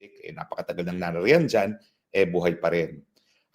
eh, napakatagal nang nanariyan dyan, eh buhay pa rin.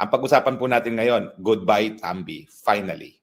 Ang pag-usapan po natin ngayon, goodbye Tambi, finally.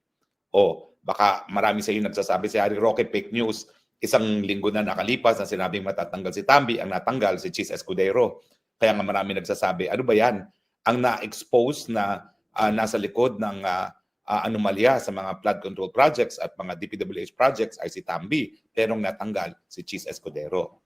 O baka marami sa inyo nagsasabi si Harry Roque, fake news. Isang linggo na nakalipas na sinabing matatanggal si Tambi, ang natanggal si Chis Escudero. Kaya nga marami nagsasabi, ano ba yan? Ang na-expose na ah, nasa likod ng ah, ah, anomalya sa mga flood control projects at mga DPWH projects ay si Tambi, pero ang natanggal si Chis Escudero.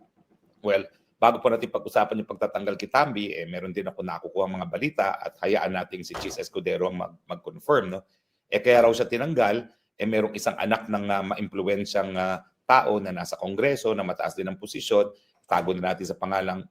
Well, bago po natin pag-usapan yung pagtatanggal kay Tambi, eh, meron din ako nakukuha mga balita at hayaan natin si Chis Escudero ang mag- mag-confirm. No? Eh kaya raw siya tinanggal, eh merong isang anak ng uh, maimpluwensyang ah, tao na nasa kongreso, na mataas din ang posisyon, tago na natin sa pangalang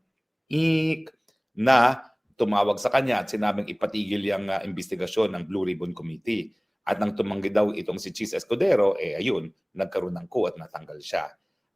Ik, na tumawag sa kanya at sinabing ipatigil yung ah, investigasyon ng Blue Ribbon Committee. At nang tumanggi daw itong si Chis Escudero, eh ayun, nagkaroon ng coup at natanggal siya.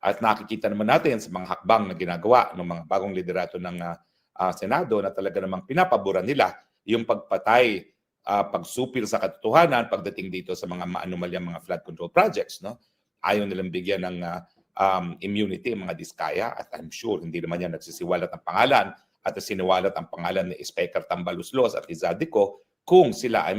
At nakikita naman natin sa mga hakbang na ginagawa ng mga bagong liderato ng ah, ah, Senado na talaga namang pinapaboran nila yung pagpatay, ah, pagsupil sa katotohanan pagdating dito sa mga maanumalyang mga flood control projects. No? Ayaw nilang bigyan ng ah, um, immunity ang mga diskaya at I'm sure hindi naman yan nagsisiwalat ng pangalan at siniwalat ang pangalan ni Speaker Tambaluslos at Izadico kung sila ay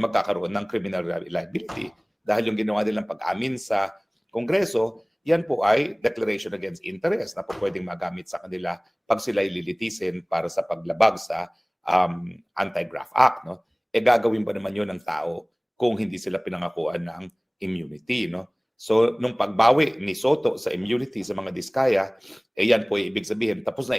magkakaroon ng criminal liability. Dahil yung ginawa nilang pag-amin sa Kongreso, yan po ay declaration against interest na po pwedeng magamit sa kanila pag sila ililitisin para sa paglabag sa um, Anti-Graft Act. No? E gagawin ba naman yun ng tao kung hindi sila pinangakuan ng immunity? No? So, nung pagbawi ni Soto sa immunity sa mga diskaya, eh yan po ibig sabihin, tapos na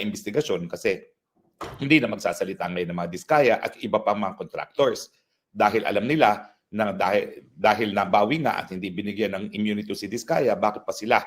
investigasyon kasi hindi na magsasalita ngayon ng mga diskaya at iba pa mga contractors. Dahil alam nila na dahil, dahil nabawi nga at hindi binigyan ng immunity si diskaya, bakit pa sila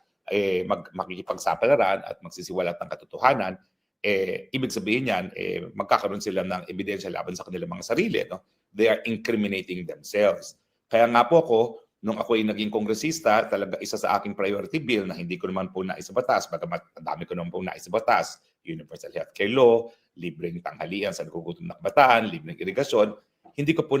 eh, mag, makikipagsapalaran at magsisiwalat ng katotohanan, eh, ibig sabihin yan, eh, magkakaroon sila ng ebidensya laban sa kanilang mga sarili. No? They are incriminating themselves. Kaya nga po ako, nung ako ay naging kongresista, talaga isa sa aking priority bill na hindi ko naman po naisabatas, bagamat ang dami ko naman po naisabatas, universal healthcare law, libreng tanghalian sa nagugutom na kabataan, libreng irigasyon, hindi ko po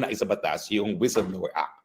naisabatas yung Whistleblower Act.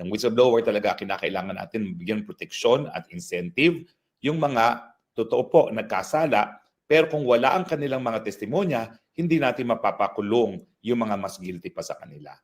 Ang whistleblower talaga kinakailangan natin bigyan proteksyon at incentive yung mga totoo po nagkasala pero kung wala ang kanilang mga testimonya, hindi natin mapapakulong yung mga mas guilty pa sa kanila.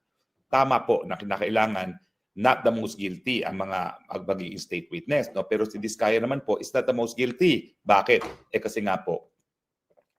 Tama po na kinakailangan not the most guilty ang mga magiging state witness. No? Pero si Diskaya naman po is not the most guilty. Bakit? Eh kasi nga po,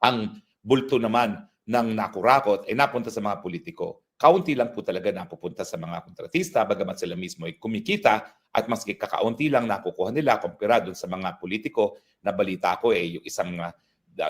ang bulto naman ng nakurakot ay napunta sa mga politiko. Kaunti lang po talaga napupunta sa mga kontratista bagamat sila mismo ay kumikita at maski kakaunti lang nakukuha nila kumpara doon sa mga politiko na balita ko eh yung isang uh,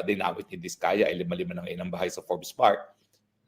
dinawit ni Diskaya ay lima-lima ng ilang bahay sa Forbes Park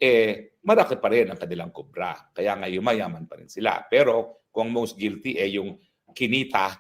eh malaki pa rin ang kanilang kubra. Kaya nga yumayaman pa rin sila. Pero kung most guilty eh yung kinita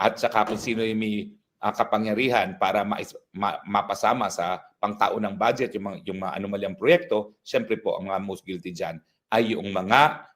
at saka kung sino yung may uh, kapangyarihan para mais, ma, mapasama sa pangtaunang budget yung mga, yung mga anomalyang proyekto, syempre po ang mga most guilty dyan ay yung mga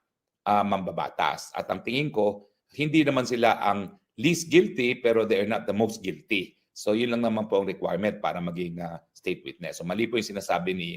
uh, mambabatas. At ang tingin ko, hindi naman sila ang least guilty pero they are not the most guilty. So yun lang naman po ang requirement para maging uh, state witness. So mali po yung sinasabi ni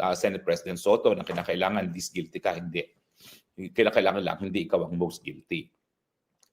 uh, Senate President Soto na kinakailangan this guilty ka, hindi. Kinakailangan lang, hindi ikaw ang most guilty.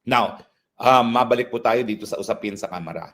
Now, um, mabalik po tayo dito sa usapin sa Kamara.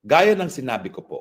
Gaya ng sinabi ko po,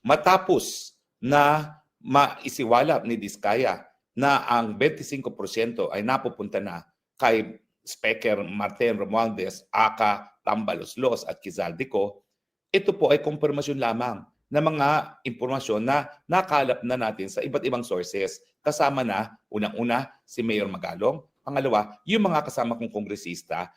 matapos na maisiwala ni Diskaya na ang 25% ay napupunta na kay Speaker Martin Romualdez, Aka, Tambaloslos at Kizaldico, ito po ay konfirmasyon lamang na mga impormasyon na nakalap na natin sa iba't ibang sources. Kasama na, unang-una, si Mayor Magalong. Pangalawa, yung mga kasama kong kongresista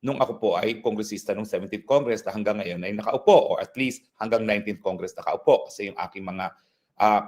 nung ako po ay kongresista nung 17th Congress na hanggang ngayon ay nakaupo or at least hanggang 19th Congress nakaupo kasi yung aking mga uh,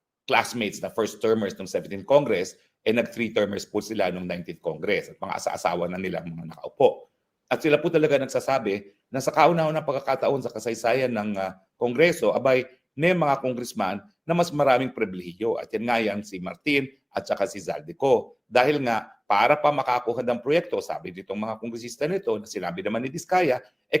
classmates na first termers nung 17th Congress eh nag three termers po sila nung 19th Congress at mga asa-asawa na nila mga nakaupo. At sila po talaga nagsasabi na sa kauna-unang pagkakataon sa kasaysayan ng uh, Kongreso, abay, na mga congressman na mas maraming pribilehiyo. At yan nga yan si Martin at saka si Zaldico. Dahil nga, para pa makakuha ng proyekto, sabi ditong mga kongresista nito, na sinabi naman ni Diskaya, eh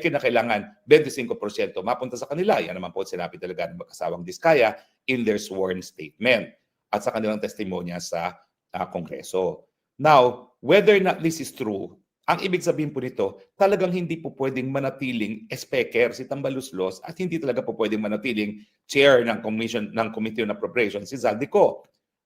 kinakailangan 25% mapunta sa kanila. Yan naman po sinabi talaga ng mag-asawang Diskaya in their sworn statement at sa kanilang testimonya sa uh, Kongreso. Now, whether or not this is true, Ang ibig sabihin po nito, talagang hindi po pwedeng manatiling speaker si Tambaluslos at hindi talaga po pwedeng manatiling chair ng commission ng Committee on Appropriations si Zaldico.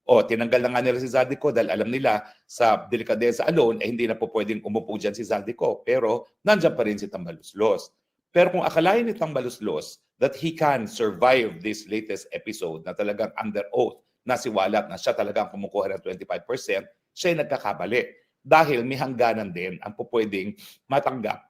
O tinanggal na nga nila si Zaldico dahil alam nila sa delikadesa alone eh hindi na po pwedeng umupo dyan si Zaldico. Pero nandiyan pa rin si Tambaluslos. Pero kung akalain ni Tambaluslos that he can survive this latest episode na talagang under oath na si Walat na siya talagang kumukuha ng 25%, siya ay nagkakabali dahil may hangganan din ang pupwedeng matanggap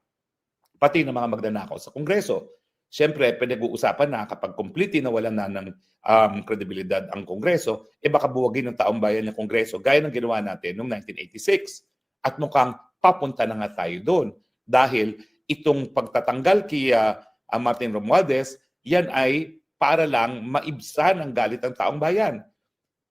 pati ng mga magnanakaw sa Kongreso. Siyempre, pinag-uusapan na kapag completely nawalan na ng um, kredibilidad ang Kongreso, eh baka buwagin ng taong bayan ng Kongreso gaya ng ginawa natin noong 1986. At mukhang papunta na nga tayo doon dahil itong pagtatanggal kay uh, Martin Romualdez, yan ay para lang maibsan ang galit ng taong bayan.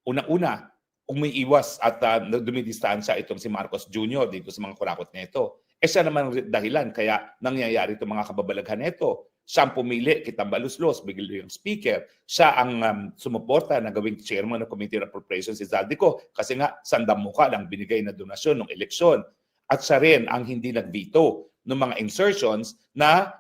Una-una, umiiwas at uh, dumidistansya itong si Marcos Jr. dito sa mga kurakot na ito. Eh siya naman ang dahilan kaya nangyayari itong mga kababalaghan na ito. Siya ang pumili, kitang baluslos, bigla yung speaker. Siya ang um, sumuporta na gawing chairman ng Committee on Appropriations si Zaldico kasi nga sandang mukha lang binigay na donasyon ng eleksyon. At siya rin ang hindi nag-veto ng mga insertions na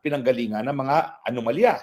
pinanggalingan ng mga anomalya.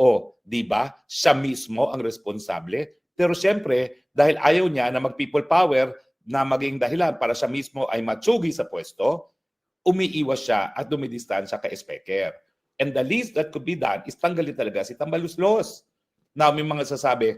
O, di ba? Siya mismo ang responsable. Pero siyempre, dahil ayaw niya na mag-people power na maging dahilan para siya mismo ay matsugi sa pwesto, umiiwas siya at dumidistansya kay Speaker. And the least that could be done is tanggalin talaga si Tambaluslos. Now, may mga sasabi,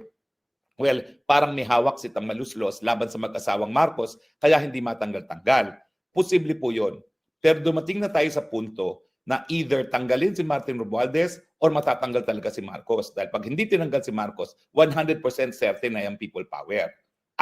well, parang may hawak si Tambaluslos laban sa mag-asawang Marcos, kaya hindi matanggal-tanggal. Posible po yon. Pero dumating na tayo sa punto na either tanggalin si Martin Romualdez or matatanggal talaga si Marcos. Dahil pag hindi tinanggal si Marcos, 100% certain na yung people power.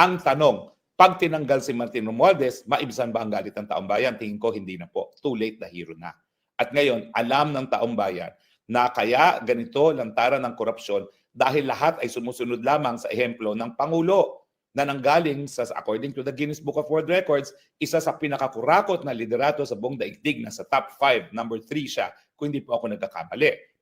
Ang tanong, pag tinanggal si Martin Romualdez, maibsan ba ang galit ng taong bayan? Tingin ko hindi na po. Too late, hero na. At ngayon, alam ng taong bayan na kaya ganito lantaran ng korupsyon dahil lahat ay sumusunod lamang sa ehemplo ng Pangulo na nanggaling sa according to the Guinness Book of World Records, isa sa pinakakurakot na liderato sa buong daigdig na sa top 5, number 3 siya, kung hindi po ako nagkakamali.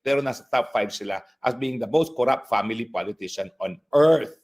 Pero nasa top 5 sila as being the most corrupt family politician on earth.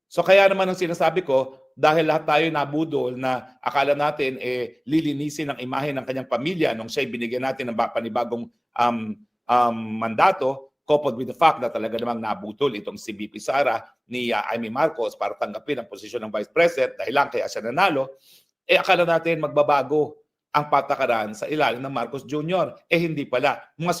So kaya naman ang sinasabi ko, dahil lahat tayo nabudol na akala natin eh lilinisin ang imahe ng kanyang pamilya nung siya'y binigyan natin ng panibagong um, um, mandato, coupled with the fact na talaga namang nabutol itong si BP Sara ni uh, Amy Marcos para tanggapin ang posisyon ng Vice President dahil lang kaya siya nanalo, eh akala natin magbabago ang patakaran sa ilalim ng Marcos Jr. Eh hindi pala, mas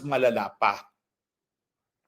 malala pa.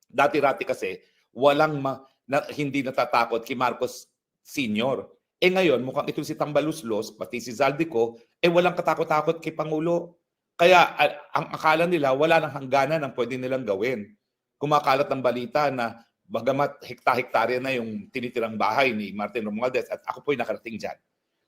Dati-rati kasi, walang ma- na, hindi natatakot kay Marcos Sr. Eh ngayon, mukhang itong si Tambaluslos, pati si Zaldico, eh walang katakot-takot kay Pangulo. Kaya ang akala nila, wala nang hangganan ang pwede nilang gawin. Kumakalat ng balita na bagamat hekta-hektarya na yung tinitirang bahay ni Martin Romualdez at ako po'y nakarating dyan.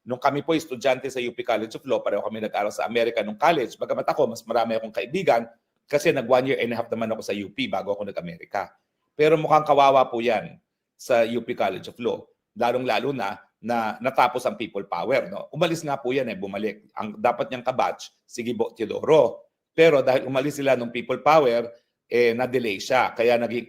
Nung kami po estudyante sa UP College of Law, pareho kami nag-aral sa Amerika nung college, bagamat ako, mas marami akong kaibigan kasi nag one year and a half naman ako sa UP bago ako nag-Amerika. Pero mukhang kawawa po yan sa UP College of Law. Lalong-lalo na na natapos ang people power. No? Umalis nga po yan eh, bumalik. Ang dapat niyang kabatch, si Gibo Teodoro. Pero dahil umalis sila ng people power, eh, na-delay siya. Kaya naging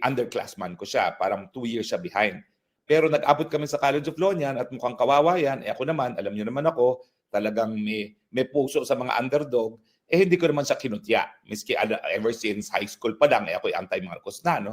underclassman ko siya. Parang two years siya behind. Pero nag-abot kami sa College of Law niyan at mukhang kawawa yan. Eh ako naman, alam niyo naman ako, talagang may, may puso sa mga underdog. Eh hindi ko naman siya kinutya. Miski ever since high school pa lang, eh ako'y anti-Marcos na. No?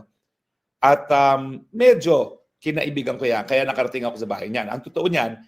At um, medyo kinaibigan ko yan, kaya nakarating ako sa bahay niyan. Ang totoo niyan,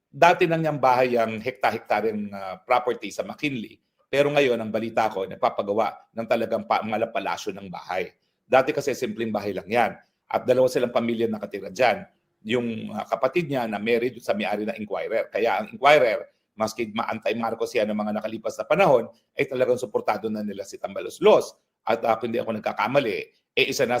dati nang niyang bahay ang hekta-hektaryang uh, property sa McKinley. Pero ngayon, ang balita ko, nagpapagawa ng talagang pa, mga palasyo ng bahay. Dati kasi simpleng bahay lang yan. At dalawa silang pamilya nakatira dyan. Yung uh, kapatid niya na married sa may-ari ng Inquirer. Kaya ang Inquirer, maski ma-anti-Marcos yan ng mga nakalipas na panahon, ay talagang suportado na nila si Tambalos-Los. At uh, kung hindi ako nagkakamali, eh isa na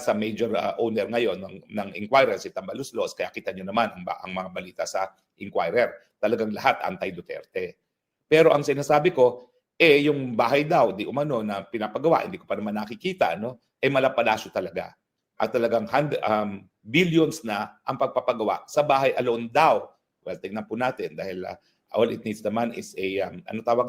sa major uh, owner ngayon ng, ng Inquirer, si Tambalos-Los. Kaya kita nyo naman ang, ang mga balita sa Inquirer. Talagang lahat anti-Duterte. Pero ang sinasabi ko, eh yung bahay daw, di umano na pinapagawa, hindi ko pa naman nakikita, no? eh malapalasyo talaga. At talagang hand, um, billions na ang pagpapagawa sa bahay alone daw. Well, tingnan po natin dahil uh, all it needs naman is a, um, ano tawag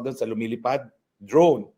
doon sa lumilipad? Drone.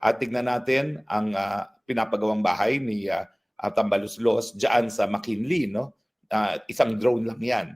At tignan natin ang uh, pinapagawang bahay ni uh, uh, Tambaluslos dyan sa McKinley. No? Uh, isang drone lang yan.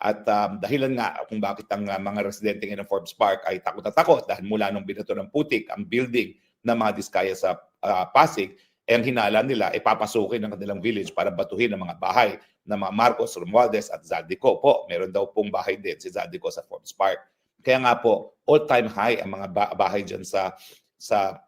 At um, dahilan nga kung bakit ang uh, mga residente ng Forbes Park ay takot na takot dahil mula nung binato ng putik ang building ng mga diskaya sa uh, Pasig, eh, ang hinala nila ay papasukin ng kanilang village para batuhin ang mga bahay ng mga Marcos, Romualdez at Zaldico. Po, meron daw pong bahay din si Zaldico sa Forbes Park. Kaya nga po, all-time high ang mga ba- bahay dyan sa, sa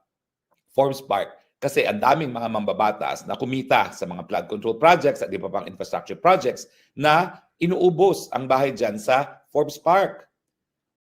Forbes Park kasi ang daming mga mambabatas na kumita sa mga flood control projects at iba pang infrastructure projects na inuubos ang bahay dyan sa Forbes Park.